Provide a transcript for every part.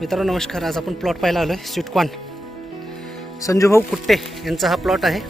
मित्रांनो नमस्कार. आज आपण प्लॉट पाहायला आलो आहे स्वीटकॉर्न. संजूभाऊ कुट्टे यांचा हा प्लॉट आहे.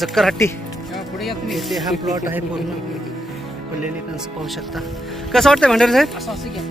जक्करहट्टी पुढे या तुम्ही येथे हा प्लॉट आहे पूर्ण. पडलेली कणसं पाहू शकता. कसं वाटतंय भंडारे साहेब? असं असं घ्या.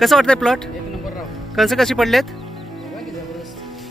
कसं वाटतंय प्लॉट एक नंबर राव. कणसं कशी पडलेत?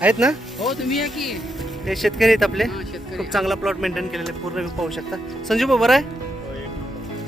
आहेत ना? हो तुम्ही या की. हे शेतकरी आहेत आपले. हा, शेतकरी खूप चांगला प्लॉट मेंटेन केलेला आहे. पूर्ण पाहू शकता. संजू भाऊ बरं आहे?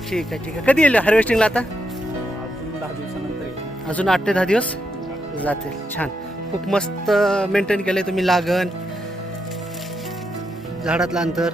ठीक आहे ठीक आहे. कधी येईल हार्वेस्टिंगला आता. अजून आठ ते दहा दिवस? जातील. छान. खूप मस्त मेंटेन केलंय तुम्ही लागण. झाडातलं अंतर.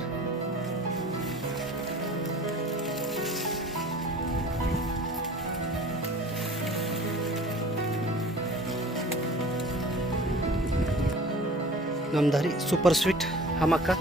नामधारी सुपर स्वीट हा मक्का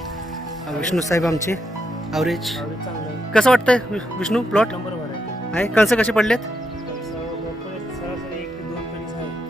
विष्णू साहेब आमचे. ॲव्हरेज. कसं वाटतंय विष्णू प्लॉट आहे? कंस कसे पडलेत?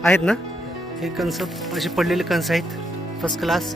आहेत ना? हे कणस असे पडलेले कणस आहेत फर्स्ट क्लास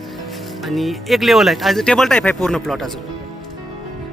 आणि एक लेवल आहेत. आज टेबल टाईप आहे पूर्ण प्लॉट अजून.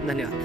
धन्यवाद.